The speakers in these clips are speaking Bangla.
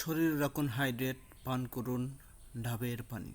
শরীর রাখুন হাইড্রেট পান করুন ডাবের পানি।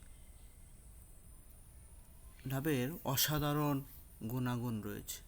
ডাবের অসাধারণ গুণাগুণ রয়েছে।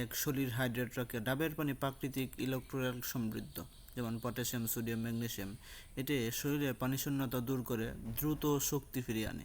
এক শরীর হাইড্রেট রাখে ডাবের পানি প্রাকৃতিক ইলেকট্রোলাইট সমৃদ্ধ, যেমন পটাশিয়াম, সোডিয়াম ম্যাগনেশিয়াম এটি শরীরে পানিশূন্যতা দূর করে দ্রুত শক্তি ফিরিয়ে আনে।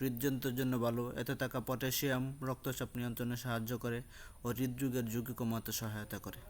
হৃদযন্ত্রের জন্য ভালো, এতে থাকা পটাশিয়াম রক্তচাপ নিয়ন্ত্রণে সাহায্য করে ও হৃদরোগের ঝুঁকি কমাতে সহায়তা করে।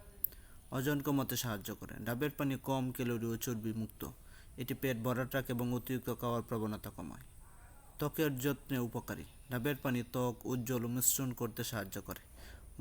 ওজন কমাতে সাহায্য করে ডাবের পানি কম, ক্যালোরি ও চর্বি মুক্ত। এটি পেট ভরাট রাখে এবং অতিরিক্ত খাওয়ার প্রবণতা কমায়। ত্বকের যত্নে উপকারী। ডাবের পানি ত্বক, উজ্জ্বল ও মিশ্রণ করতে সাহায্য করে।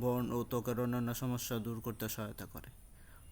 বর্ণ ও ত্বকের অন্যান্য সমস্যা দূর করতে সহায়তা করে।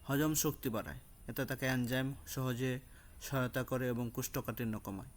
হজম শক্তি বাড়ায়। এতে তাকে অ্যানজাইম সহজে সহায়তা করে এবং কুষ্ঠকাঠিন্য কমায়।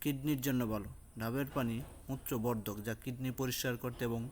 কিডনির জন্য ভালো। ডাবের পানি মূত্রবর্ধক যা কিডনি পরিষ্কার করতে এবং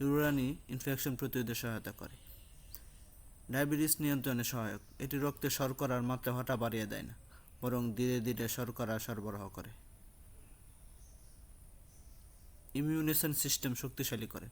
ইউরানি ইনফেকশন প্রতিরোধে সহায়তা করে। ডায়াবেটিস নিয়ন্ত্রণে সহায়ক। এটি রক্তে শর্করার মাত্রা হঠাৎ বাড়িয়ে দেয় না, বরং ধীরে ধীরে শর্করা সরবরাহ করে। ইমিউনেশন সিস্টেম শক্তিশালী করে।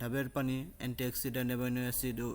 ডাবের পানি, অ্যান্টিঅক্সিডেন্ট অ্যামিনো অ্যাসিড ও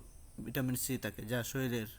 ভিটামিন সি থাকে, যা শরীরের